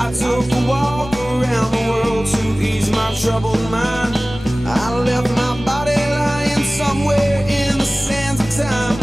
I took a walk around the world to ease my troubled mind. I left my body lying somewhere in the sands of time.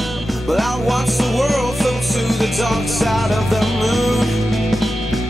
But I watched the world float to the dark side of the moon.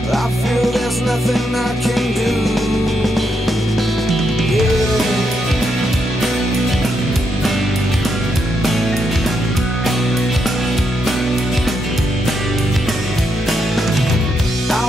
I feel there's nothing I can.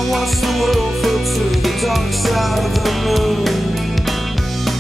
Watched the world float to the dark side of the moon.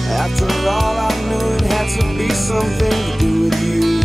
After all, I knew it had to be something to do with you.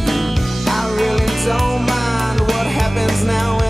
I really don't mind what happens now